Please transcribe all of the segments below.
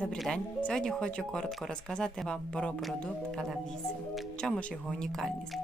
Добрий день. Сьогодні хочу коротко розказати вам про продукт LF8. В чому ж його унікальність?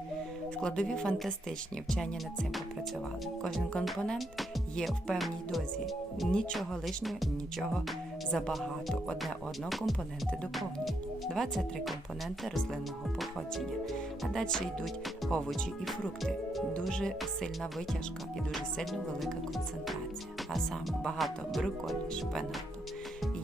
Складові фантастичні, вчені над цим попрацювали. Кожен компонент є в певній дозі. Нічого лишнього, нічого забагато. Одне одного компоненти доповнюють. 23 компоненти рослинного походження. А далі йдуть овочі і фрукти. Дуже сильна витяжка і дуже сильно велика концентрація. А саме багато брокколі, шпинату,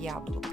яблука,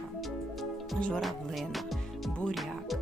журавлина, буряк,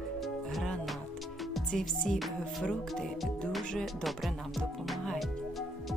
гранат. Ці всі фрукти дуже добре нам допомагають.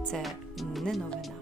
Це не новина.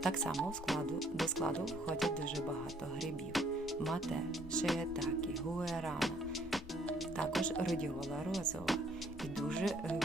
Так само складу, до складу входять дуже багато грибів: мате, шиєтакі, гуерана, також радіола розова. І дуже, е,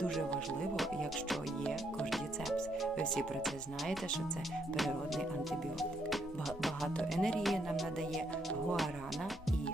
дуже важливо, якщо є кордіцепс. Ви всі про це знаєте, що це природний антибіотик. Ба- Багато енергії нам надає гуарана і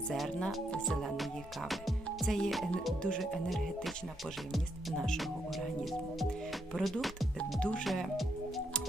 зерна зеленої кави. Це є дуже енергетична поживність нашого організму. Продукт дуже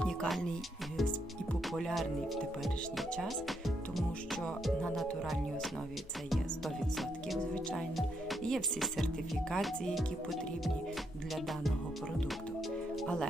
унікальний е, і популярний в теперішній час, тому що на натуральній основі це є 100%, звичайно. Є всі сертифікації, які потрібні для даного продукту. Але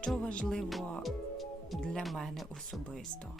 що важливо для мене особисто?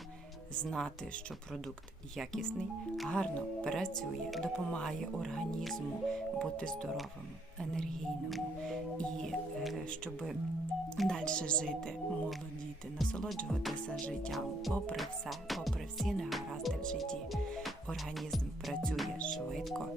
Знати, що продукт якісний, гарно працює, допомагає організму бути здоровим, енергійному і е, щоб далі жити, молодіти, насолоджуватися життям, попри все, попри всі негаразди в житті. Організм працює швидко,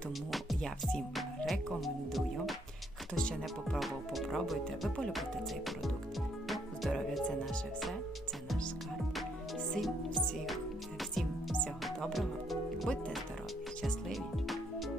тому я всім рекомендую. Хто ще не попробував, попробуйте. Ви полюбите цей продукт. Здоров'я це наше все, це наш скарб. Всім, всіх, всім всього доброго. Будьте здорові, щасливі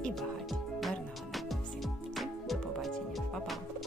і багаті. Мирного неба всім. Всім до побачення. Па-па.